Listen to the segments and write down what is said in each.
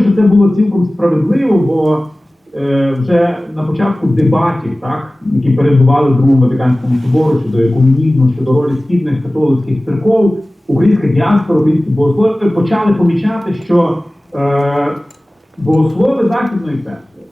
думаю, що це було цілком справедливо, бо е, вже на початку дебатів, так, які передували Другому Ватиканському собору щодо екумінізму, щодо ролі східних католицьких церков, українська діаспора, українські богослови почали помічати, що е, богослови Західної церкви,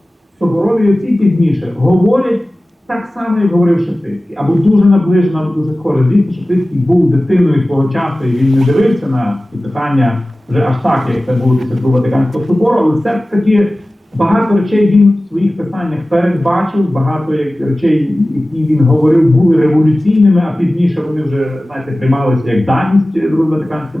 соборові отці пізніше, говорять так само, як говорив Шептицький, або дуже наближено, або дуже схоже. Звісно, Шептицький був дитиною свого часу, і він не дивився на питання вже аж так, як це було після Другого Ватиканського собору, але все-таки багато речей він в своїх писаннях передбачив, багато речей, які він говорив, були революційними, а пізніше вони вже знаєте, приймалися як даність Другим Ватиканським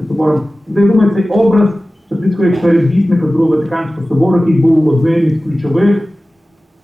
собором. Тобто, я думаю, цей образ Шептицького як передвісника Другого Ватиканського собору, який був одним із ключових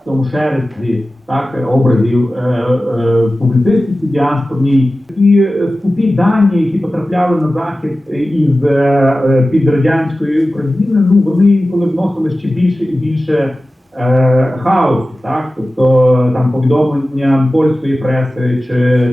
тому шерсті так, образів е, е, публіцистиці діаспорній. І скупі дані, які потрапляли на захід із е, е, під радянської України, ну вони інколи вносили ще більше і більше е, хаосу, так тобто там повідомлення польської преси чи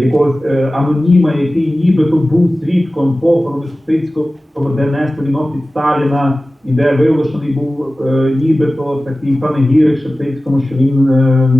якогось е, аноніма, який нібито був свідком похорону Шептицького, де вінок від Сталіна, і де виголошений був е, нібито такий панегірик Шептицькому, що він е,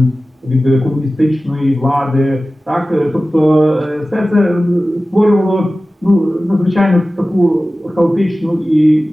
від комуністичної влади. Так, Е, тобто е, все це е, створювало ну надзвичайно таку хаотичну і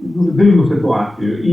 дуже дивну ситуацію.